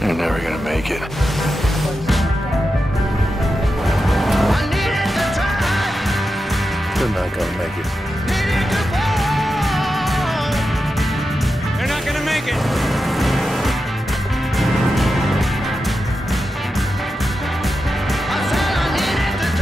You're never gonna make it. They're not gonna make it. They're not gonna make it.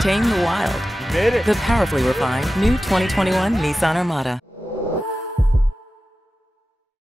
Tame the wild. Made it. The powerfully refined new 2021 Nissan Armada.